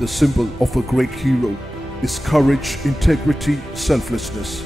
The symbol of a great hero is courage, integrity, selflessness.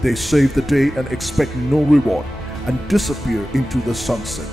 They save the day and expect no reward and disappear into the sunset.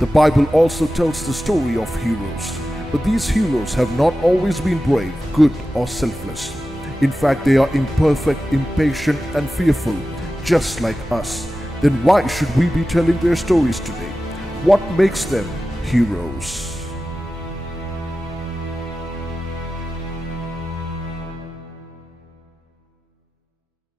The Bible also tells the story of heroes, but these heroes have not always been brave, good, or selfless. In fact, they are imperfect, impatient, and fearful, just like us. Then why should we be telling their stories today? What makes them heroes?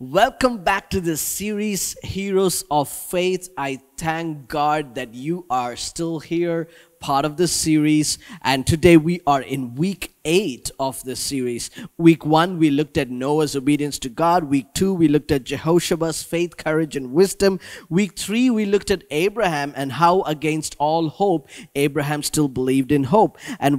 Welcome back to the series Heroes of Faith. I thank God that you are still here, part of the series. And today we are in week eight of the series. Week one, we looked at Noah's obedience to God. Week two, we looked at Jehoshaphat's faith, courage, and wisdom. Week three, we looked at Abraham and how, against all hope, Abraham still believed in hope. And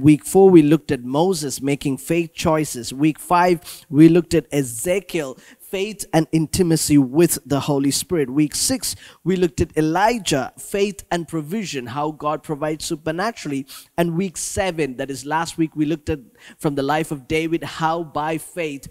week four, we looked at Moses making faith choices. Week five, we looked at Ezekiel faith and intimacy with the Holy Spirit. Week six, we looked at Elijah, faith and provision, how God provides supernaturally. And week seven, that is last week, we looked at from the life of David, how by faith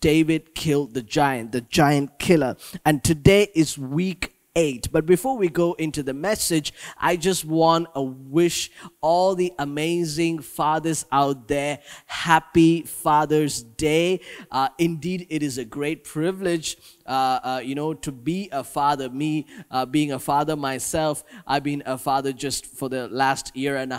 David killed the giant, the giant killer. And today is week 8. But before we go into the message, I just want to wish all the amazing fathers out there happy Father's Day. Uh, indeed, it is a great privilege, uh, uh, you know, to be a father. Me uh, being a father myself, I've been a father just for the last year and a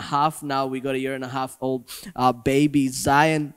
half now. We got a year and a half old uh, baby, Zion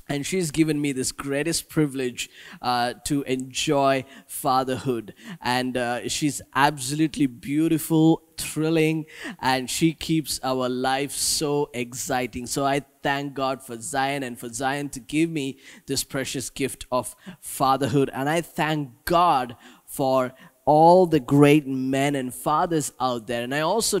and she's given me this greatest privilege uh, to enjoy fatherhood and uh, she's absolutely beautiful thrilling and she keeps our life so exciting so i thank god for zion and for zion to give me this precious gift of fatherhood and i thank god for all the great men and fathers out there. And I also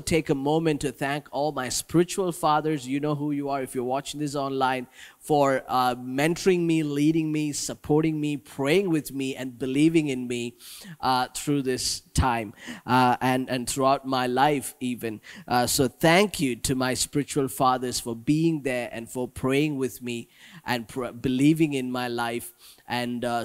take a moment to thank all my spiritual fathers. You know who you are if you're watching this online for uh, mentoring me, leading me, supporting me, praying with me, and believing in me uh, through this time uh, and, and throughout my life, even. Uh, so, thank you to my spiritual fathers for being there and for praying with me and pr- believing in my life and uh,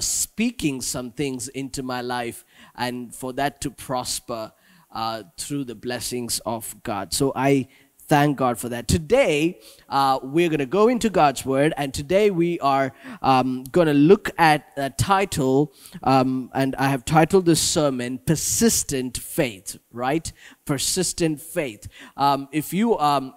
speaking some things into my life and for that to prosper uh, through the blessings of God. So I thank God for that. Today, uh, we're going to go into God's Word, and today we are um, going to look at a title, um, and I have titled this sermon, Persistent Faith, right? Persistent Faith. Um, if you um,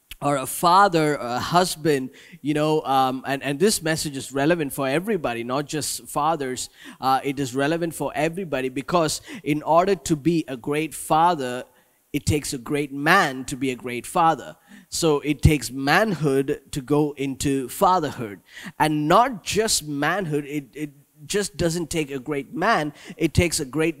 or a father, or a husband, you know, um, and, and this message is relevant for everybody, not just fathers. Uh, it is relevant for everybody because in order to be a great father, it takes a great man to be a great father. So it takes manhood to go into fatherhood. And not just manhood, it, it just doesn't take a great man, it takes a great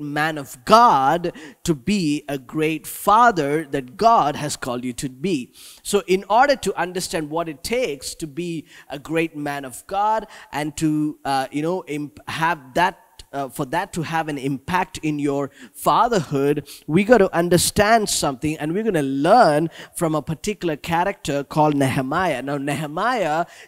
man of God to be a great father that God has called you to be. So, in order to understand what it takes to be a great man of God and to, uh, you know, have that uh, for that to have an impact in your fatherhood, we got to understand something and we're going to learn from a particular character called Nehemiah. Now, Nehemiah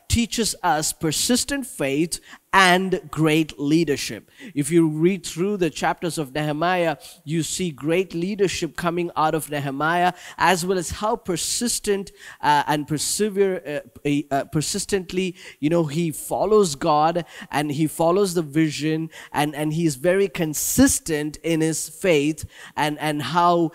teaches us persistent faith and great leadership. If you read through the chapters of Nehemiah, you see great leadership coming out of Nehemiah, as well as how persistent uh, and persevere, uh, uh, persistently, you know, he follows God and he follows the vision, and and he's very consistent in his faith and and how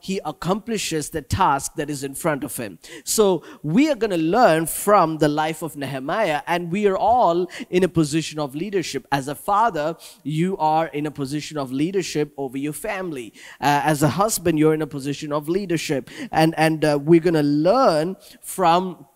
he accomplishes the task that is in front of him. So we are going to learn from the life of Nehemiah, and we are all in a position of leadership. As a father, you are in a position of leadership over your family. Uh, as a husband, you're in a position of leadership. And, and uh, we're going to learn from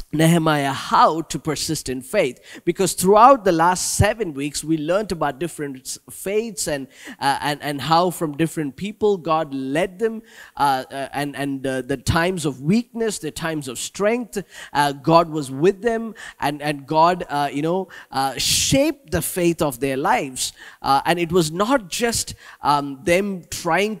Nehemiah how to persist in faith. Because throughout the last seven weeks we learned about different faiths and uh, and and how from different people God led them uh, uh, and and uh, the times of weakness the times of strength uh, God was with them and and God uh, you know shaped the faith of their lives. And it was not just um, them trying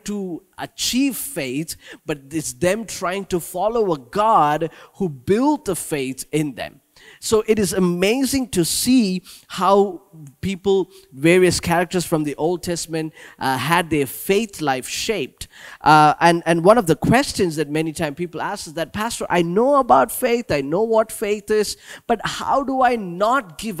to achieve faith, but it's them trying to follow a God who built the faith in them. So it is amazing to see how people, various characters from the Old Testament, uh, had their faith life shaped. Uh, and, and one of the questions that many times people ask is that, Pastor, I know about faith, I know what faith is, but how do I not give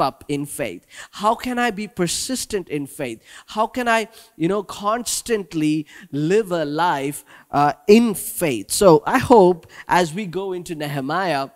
up in faith? How can I be persistent in faith? How can I, you know, constantly live a life uh, in faith? So I hope as we go into Nehemiah,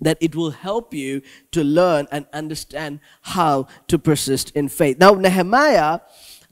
that it will help you to learn and understand how to persist in faith. Now, Nehemiah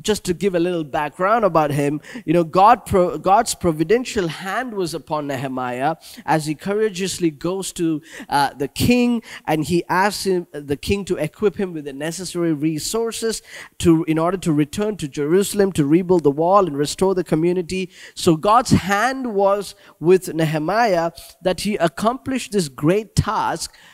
just to give a little background about him, you know, God God's providential hand was upon Nehemiah as he courageously goes to uh, the king and he asks him, the king to equip him with the necessary resources to, in order to return to Jerusalem to rebuild the wall and restore the community. So God's hand was with Nehemiah that he accomplished this great task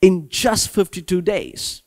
in just 52 days.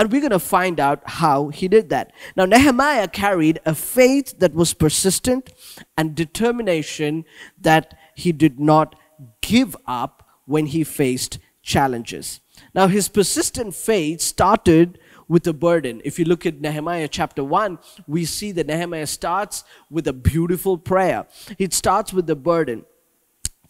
And we're going to find out how he did that. Now, Nehemiah carried a faith that was persistent and determination that he did not give up when he faced challenges. Now, his persistent faith started with a burden. If you look at Nehemiah chapter 1, we see that Nehemiah starts with a beautiful prayer. It starts with the burden.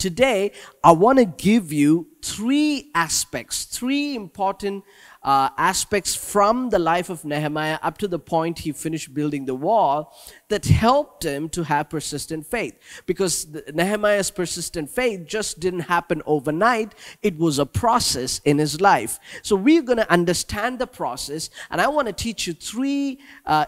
Today, I want to give you three aspects, three important uh, aspects from the life of Nehemiah up to the point he finished building the wall that helped him to have persistent faith. Because Nehemiah's persistent faith just didn't happen overnight, it was a process in his life. So we're going to understand the process, and I want to teach you three uh,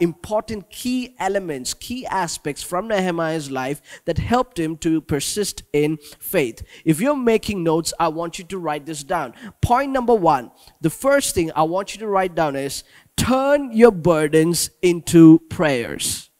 important key elements, key aspects from Nehemiah's life that helped him to persist in faith. If you're making notes, I want you to write this down. Point number one the first thing I want you to write down is turn your burdens into prayers.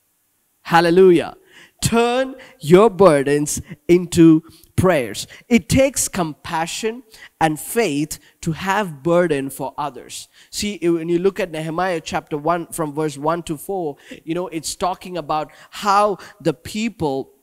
Hallelujah. Turn your burdens into prayers. It takes compassion and faith to have burden for others. See, when you look at Nehemiah chapter 1 from verse 1 to 4, you know, it's talking about how the people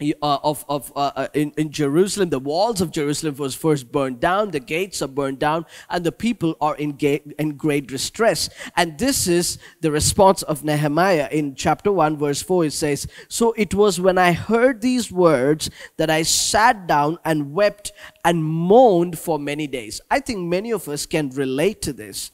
uh, of, of uh, uh, in, in Jerusalem, the walls of Jerusalem was first burned down, the gates are burned down, and the people are in, ga- in great distress. And this is the response of Nehemiah in chapter 1, verse 4. It says, So it was when I heard these words that I sat down and wept and moaned for many days. I think many of us can relate to this.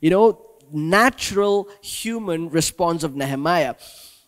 You know, natural human response of Nehemiah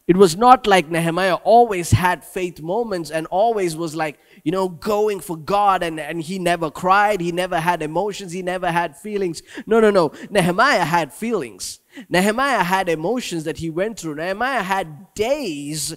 it was not like Nehemiah always had faith moments and always was like, you know, going for God and, and he never cried, he never had emotions, he never had feelings. No, no, no. Nehemiah had feelings. Nehemiah had emotions that he went through. Nehemiah had days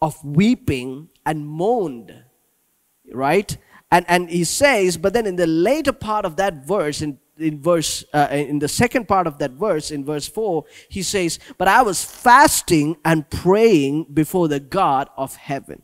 of weeping and moaned, right? And, and he says, but then in the later part of that verse, in in verse uh, in the second part of that verse in verse 4 he says but i was fasting and praying before the god of heaven.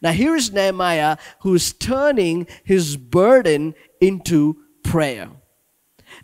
Now here is nehemiah who's turning his burden into prayer.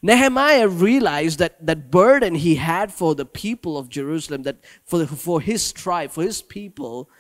Nehemiah realized that that burden he had for the people of jerusalem that for, for his tribe for his people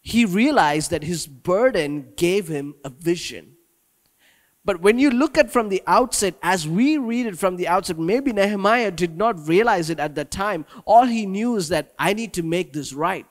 he realized that his burden gave him a vision but when you look at from the outset, as we read it from the outset, maybe Nehemiah did not realize it at that time. All he knew is that I need to make this right.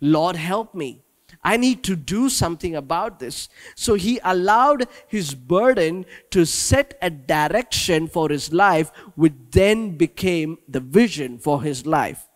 Lord, help me. I need to do something about this. So he allowed his burden to set a direction for his life, which then became the vision for his life.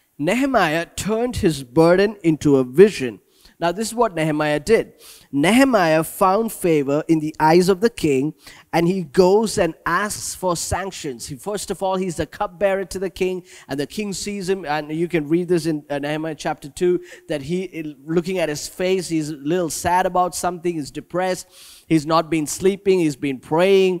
Nehemiah turned his burden into a vision. Now, this is what Nehemiah did. Nehemiah found favor in the eyes of the king, and he goes and asks for sanctions. He, first of all, he's the cupbearer to the king, and the king sees him, and you can read this in uh, Nehemiah chapter 2, that he, looking at his face, he's a little sad about something, he's depressed. He's not been sleeping, he's been praying,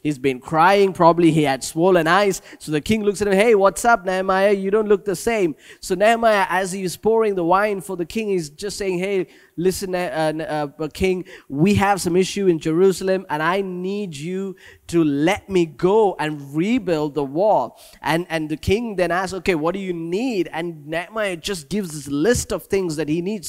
he's been crying. Probably he had swollen eyes. So the king looks at him, Hey, what's up, Nehemiah? You don't look the same. So Nehemiah, as he's pouring the wine for the king, he's just saying, Hey, listen, uh, uh, king, we have some issue in Jerusalem and I need you to let me go and rebuild the wall. And, and the king then asks, okay, what do you need? And Nehemiah just gives this list of things that he needs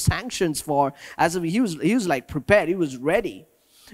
sanctions for as if he was, he was like prepared, he was ready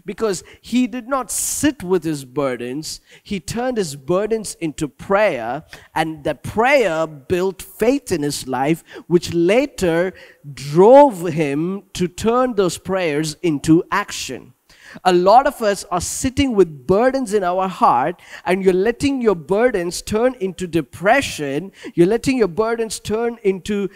because he did not sit with his burdens. He turned his burdens into prayer, and that prayer built faith in his life, which later drove him to turn those prayers into action. A lot of us are sitting with burdens in our heart, and you're letting your burdens turn into depression. You're letting your burdens turn into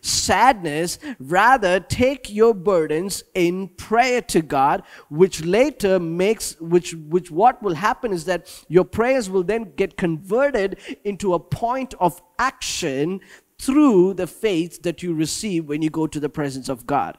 sadness. Rather, take your burdens in prayer to God, which later makes, which, which what will happen is that your prayers will then get converted into a point of action through the faith that you receive when you go to the presence of God.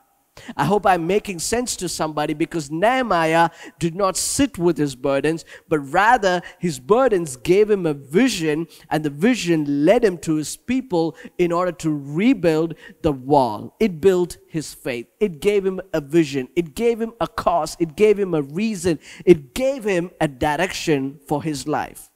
I hope I'm making sense to somebody because Nehemiah did not sit with his burdens, but rather his burdens gave him a vision, and the vision led him to his people in order to rebuild the wall. It built his faith, it gave him a vision, it gave him a cause, it gave him a reason, it gave him a direction for his life.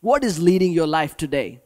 What is leading your life today?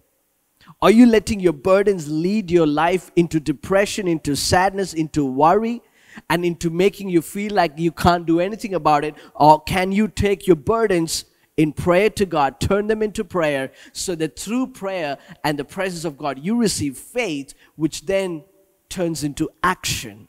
Are you letting your burdens lead your life into depression, into sadness, into worry, and into making you feel like you can't do anything about it? Or can you take your burdens in prayer to God, turn them into prayer, so that through prayer and the presence of God, you receive faith, which then turns into action?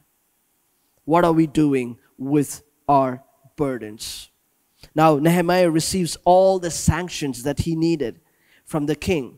What are we doing with our burdens? Now, Nehemiah receives all the sanctions that he needed from the king.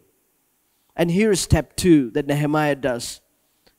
And here's step two that Nehemiah does.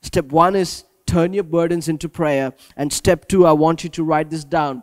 Step one is turn your burdens into prayer. And step two, I want you to write this down.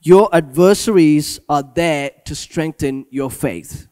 Your adversaries are there to strengthen your faith.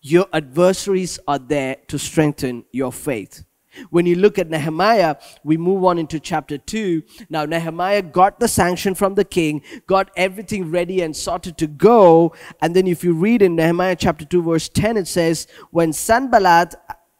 Your adversaries are there to strengthen your faith. When you look at Nehemiah, we move on into chapter 2. Now, Nehemiah got the sanction from the king, got everything ready and sorted to go. And then, if you read in Nehemiah chapter 2, verse 10, it says, When Sanballat,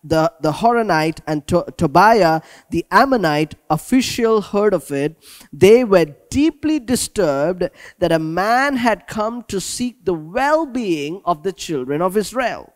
the, the Horonite, and to- Tobiah, the Ammonite official, heard of it, they were deeply disturbed that a man had come to seek the well being of the children of Israel.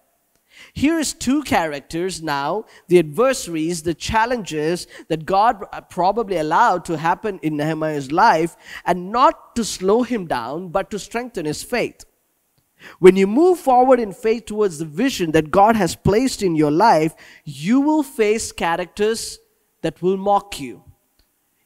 Here is two characters now, the adversaries, the challenges that God uh, probably allowed to happen in Nehemiah's life, and not to slow him down, but to strengthen his faith. When you move forward in faith towards the vision that God has placed in your life, you will face characters that will mock you.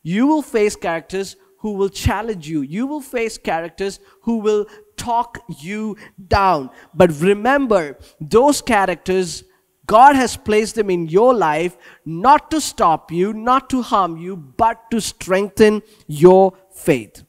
You will face characters who will challenge you. You will face characters who will talk you down. But remember, those characters, God has placed them in your life not to stop you, not to harm you, but to strengthen your faith.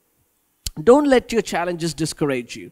Don't let your challenges discourage you.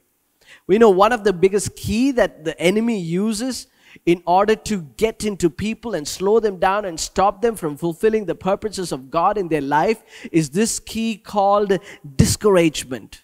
We know one of the biggest key that the enemy uses in order to get into people and slow them down and stop them from fulfilling the purposes of God in their life is this key called discouragement.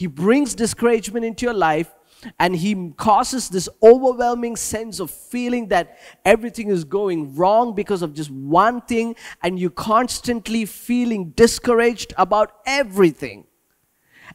He brings discouragement into your life and he causes this overwhelming sense of feeling that everything is going wrong because of just one thing and you constantly feeling discouraged about everything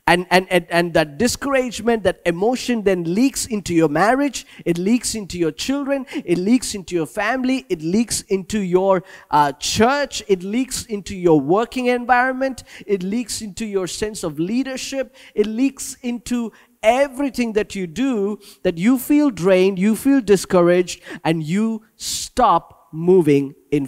and, and, and, and that discouragement, that emotion then leaks into your marriage, it leaks into your children, it leaks into your family, it leaks into your uh, church, it leaks into your working environment, it leaks into your sense of leadership, it leaks into everything that you do that you feel drained, you feel discouraged, and you stop moving in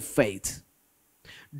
faith.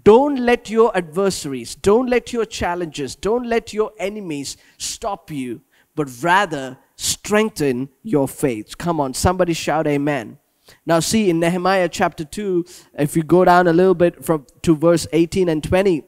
Don't let your adversaries, don't let your challenges, don't let your enemies stop you, but rather strengthen your faith. Come on, somebody shout amen. Now, see in Nehemiah chapter 2, if you go down a little bit from to verse 18 and 20,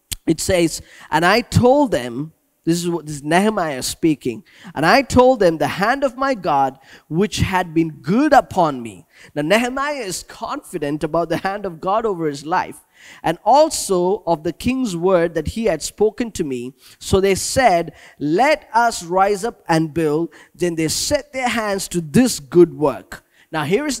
it says, And I told them, this is what this is Nehemiah speaking. And I told them the hand of my God, which had been good upon me. Now Nehemiah is confident about the hand of God over his life and also of the king's word that he had spoken to me. So they said, Let us rise up and build. Then they set their hands to this good work. Now, here is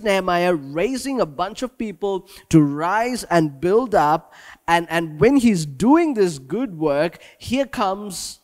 Nehemiah raising a bunch of people to rise and build up. And, and when he's doing this good work, here comes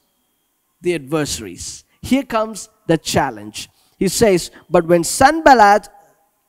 the adversaries. Here comes the challenge. He says, But when Sanballat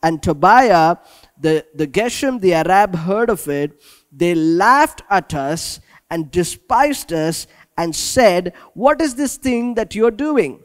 and Tobiah, the, the Geshem, the Arab, heard of it, they laughed at us and despised us and said, What is this thing that you're doing?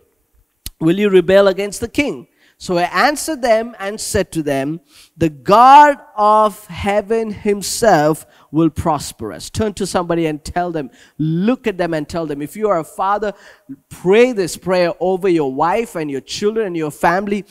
Will you rebel against the king? So I answered them and said to them, The God of heaven himself will prosper us. Turn to somebody and tell them, look at them and tell them. If you are a father, pray this prayer over your wife and your children and your family.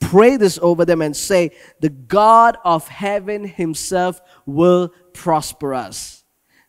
Pray this over them and say, The God of heaven himself will prosper us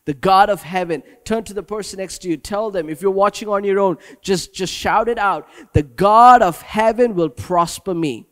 the God of heaven. Turn to the person next to you. Tell them, if you're watching on your own, just, just shout it out. The God of heaven will prosper me.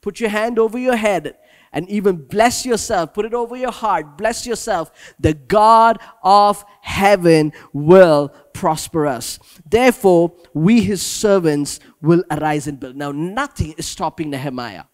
Put your hand over your head and even bless yourself. Put it over your heart. Bless yourself. The God of heaven will prosper us. Therefore, we, his servants, will arise and build. Now, nothing is stopping Nehemiah.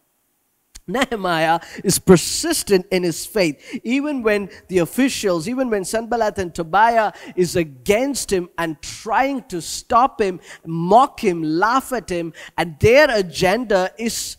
Nehemiah is persistent in his faith. Even when the officials, even when Sanballat and Tobiah is against him and trying to stop him, mock him, laugh at him, and their agenda is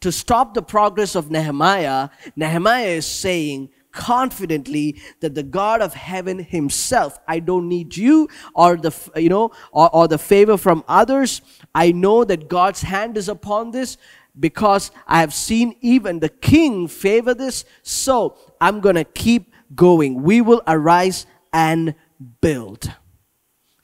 to stop the progress of Nehemiah, Nehemiah is saying, confidently that the God of heaven himself, I don't need you or the, you know, or, or the favor from others. I know that God's hand is upon this because I have seen even the king favor this. So I'm going to keep going. We will arise and build.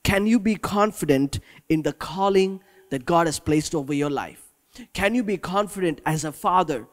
Can you be confident in the calling that God has placed over your life? Can you be confident as a father,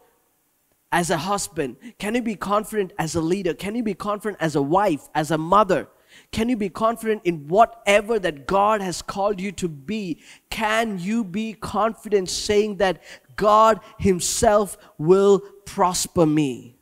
as a husband? Can you be confident as a leader? Can you be confident as a wife, as a mother? Can you be confident in whatever that God has called you to be? Can you be confident saying that God Himself will prosper me?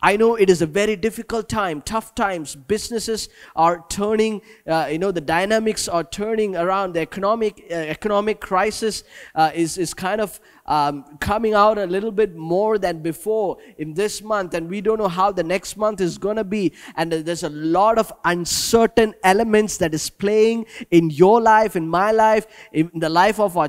I know it is a very difficult time, tough times. Businesses are turning, uh, you know, the dynamics are turning around. The economic uh, economic crisis uh, is is kind of um, coming out a little bit more than before in this month, and we don't know how the next month is going to be. And there's a lot of uncertain elements that is playing in your life, in my life, in the life of our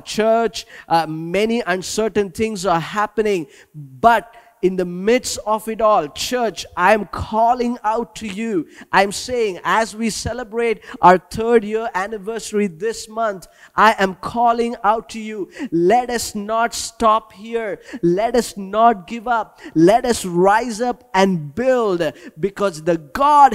church. Uh, many uncertain things are happening, but in the midst of it all, church, I'm calling out to you. I'm saying, as we celebrate our third year anniversary this month, I am calling out to you. Let us not stop here. Let us not give up. Let us rise up and build because the God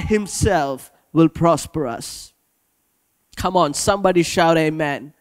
Himself will prosper us. Come on, somebody shout amen.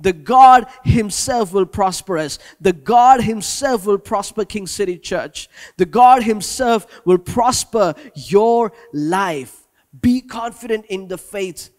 The God Himself will prosper us. The God Himself will prosper King City Church. The God Himself will prosper your life. Be confident in the faith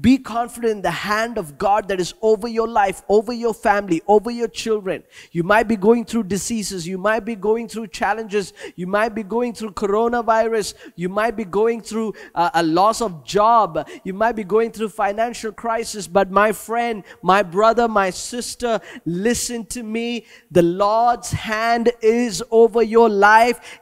be confident in the hand of God that is over your life, over your family, over your children. You might be going through diseases. You might be going through challenges. You might be going through coronavirus. You might be going through uh, a loss of job. You might be going through financial crisis. But my friend, my brother, my sister, listen to me. The Lord's hand is over your life.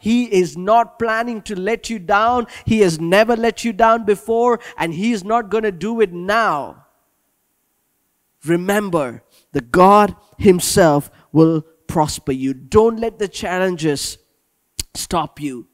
He is not planning to let you down. He has never let you down before, and He is not going to do it now. Remember, the God Himself will prosper you. Don't let the challenges stop you.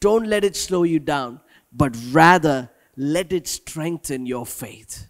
Don't let it slow you down, but rather let it strengthen your faith.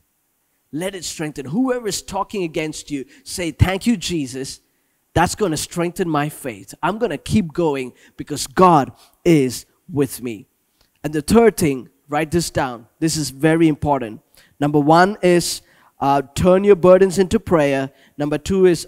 Let it strengthen. Whoever is talking against you, say, Thank you, Jesus. That's going to strengthen my faith. I'm going to keep going because God is with me. And the third thing, write this down. This is very important. Number one is uh, turn your burdens into prayer. Number two is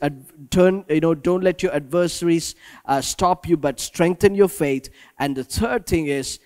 turn, you know, don't let your adversaries uh, stop you, but strengthen your faith. And the third thing is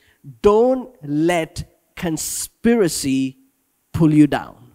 don't let conspiracy pull you down.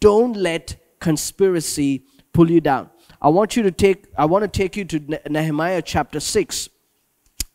Don't let conspiracy pull you down. I want you to take, I want to take you to Nehemiah chapter 6.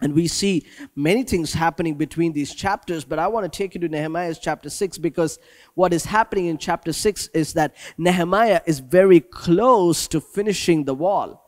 And we see many things happening between these chapters, but I want to take you to Nehemiah's chapter 6 because what is happening in chapter 6 is that Nehemiah is very close to finishing the wall.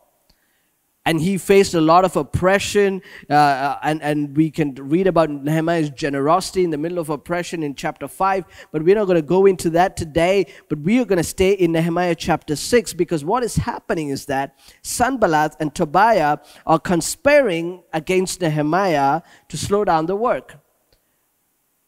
And he faced a lot of oppression uh, and, and we can read about nehemiah's generosity in the middle of oppression in chapter 5 but we're not going to go into that today but we are going to stay in nehemiah chapter 6 because what is happening is that sanballat and tobiah are conspiring against nehemiah to slow down the work.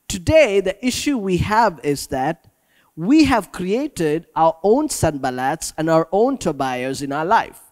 Today the issue we have is that we have created our own sanballats and our own tobiahs in our life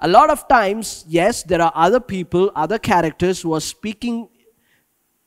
a lot of times, yes, there are other people, other characters who are speaking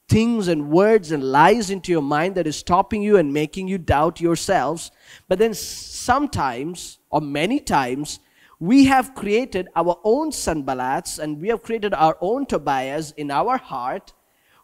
things and words and lies into your mind that is stopping you and making you doubt yourselves. But then sometimes, or many times, we have created our own Sanballats and we have created our own Tobiahs in our heart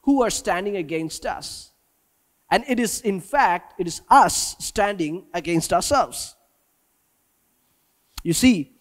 who are standing against us. And it is, in fact, it is us standing against ourselves. You see,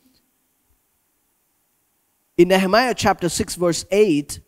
in Nehemiah chapter 6, verse 8,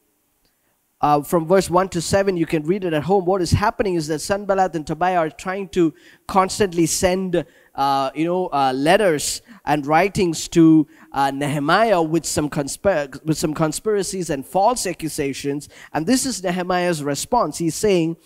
uh, from verse 1 to 7, you can read it at home. What is happening is that Sanballat and Tobiah are trying to constantly send, uh, you know, uh, letters and writings to uh, Nehemiah with some, conspir- with some conspiracies and false accusations. And this is Nehemiah's response. He's saying,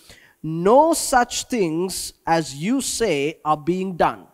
No such things as you say are being done.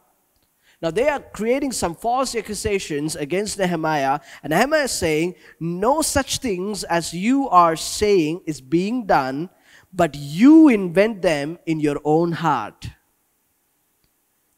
Now they are creating some false accusations against Nehemiah, and Nehemiah is saying, No such things as you are saying is being done, but you invent them in your own heart.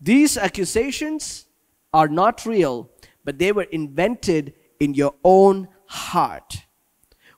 These accusations are not real, but they were invented in your own heart.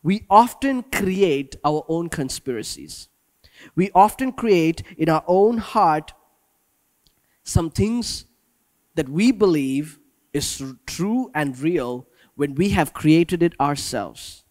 We often create our own conspiracies. We often create in our own heart some things that we believe is true and real when we have created it ourselves.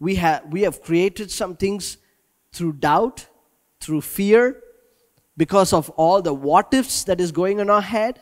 We have, we have created some things through doubt, through fear, because of all the what ifs that is going in our head.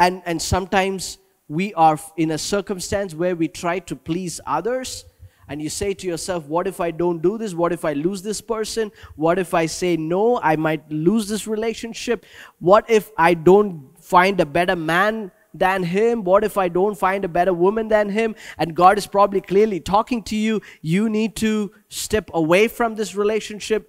And, and sometimes we are in a circumstance where we try to please others and you say to yourself, What if I don't do this? What if I lose this person? What if I say no? I might lose this relationship. What if I don't find a better man than him? What if I don't find a better woman than him? And God is probably clearly talking to you. You need to step away from this relationship.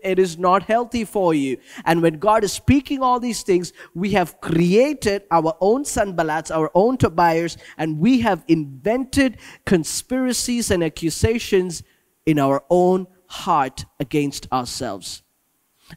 It is not healthy for you. And when God is speaking all these things, we have created our own Sanballats, our own Tobiahs, and we have invented conspiracies and accusations in our own heart against ourselves.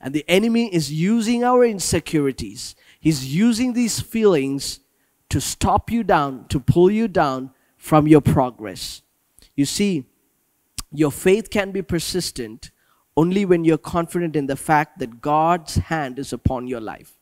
And the enemy is using our insecurities. He's using these feelings to stop you down, to pull you down from your progress. You see, your faith can be persistent only when you're confident in the fact that God's hand is upon your life.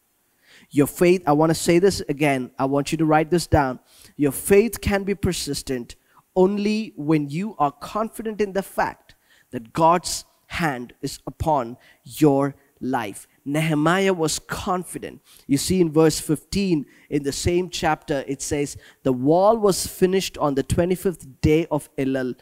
Your faith, I want to say this again, I want you to write this down. Your faith can be persistent only when you are confident in the fact that God's hand is upon your life. Nehemiah was confident. You see in verse 15 in the same chapter, it says, The wall was finished on the 25th day of Elul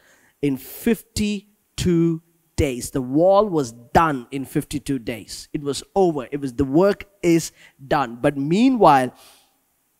in 52 days. The wall was done in 52 days. It was over. It was the work is done. But meanwhile,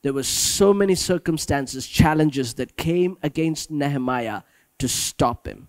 there were so many circumstances, challenges that came against Nehemiah to stop him.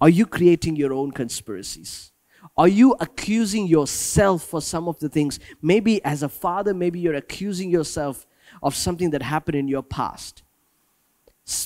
Are you creating your own conspiracies? Are you accusing yourself for some of the things? Maybe as a father, maybe you're accusing yourself of something that happened in your past.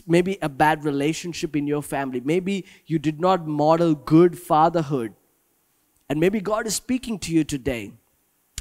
Maybe a bad relationship in your family. Maybe you did not model good fatherhood. And maybe God is speaking to you today.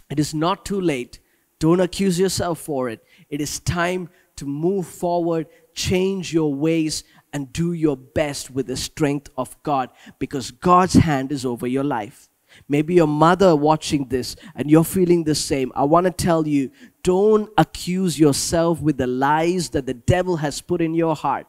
It is not too late. Don't accuse yourself for it. It is time to move forward, change your ways, and do your best with the strength of God because God's hand is over your life. Maybe your mother watching this and you're feeling the same. I want to tell you don't accuse yourself with the lies that the devil has put in your heart.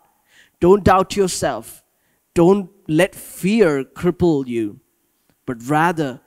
Don't doubt yourself. Don't let fear cripple you, but rather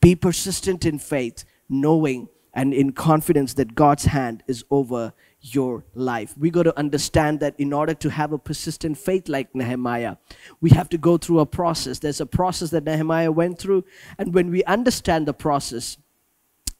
be persistent in faith, knowing and in confidence that God's hand is over your life. We got to understand that in order to have a persistent faith like Nehemiah, we have to go through a process. There's a process that Nehemiah went through, and when we understand the process,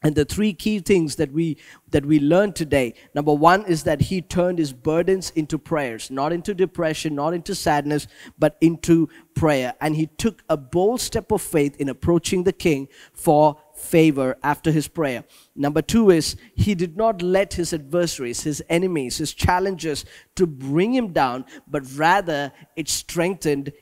and the three key things that we that we learned today number one is that he turned his burdens into prayers not into depression not into sadness but into prayer. And he took a bold step of faith in approaching the king for favor after his prayer. Number two is he did not let his adversaries his enemies his challenges to bring him down but rather it strengthened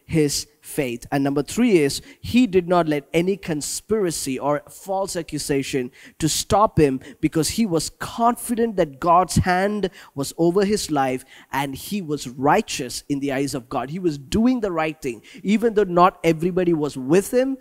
his faith. And number three is he did not let any conspiracy or false accusation to stop him because he was confident that God's hand was over his life and he was righteous in the eyes of God. He was doing the right thing. Even though not everybody was with him,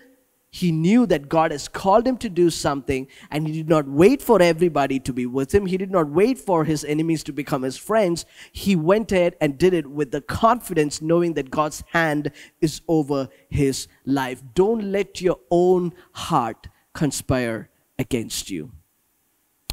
he knew that God has called him to do something, and he did not wait for everybody to be with him. He did not wait for his enemies to become his friends. He went ahead and did it with the confidence, knowing that God's hand is over his life. Don't let your own heart conspire against you.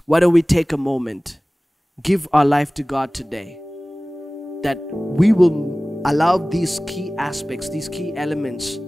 Why don't we take a moment, give our life to God today, that we will allow these key aspects, these key elements,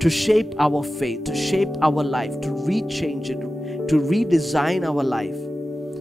to shape our faith, to shape our life, to rechange it, to redesign our life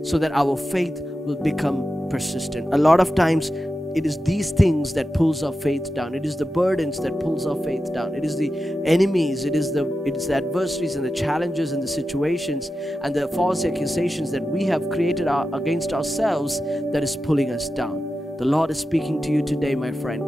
so that our faith will become persistent. A lot of times it is these things that pulls our faith down. It is the burdens that pulls our faith down. It is the enemies, it is the it is the adversaries and the challenges and the situations and the false accusations that we have created our, against ourselves that is pulling us down. The Lord is speaking to you today, my friend,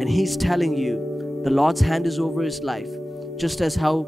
and He's telling you the Lord's hand is over his life. Just as how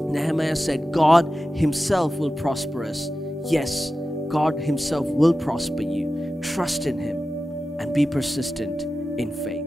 Nehemiah said, God Himself will prosper us. Yes, God Himself will prosper you. Trust in Him and be persistent in faith.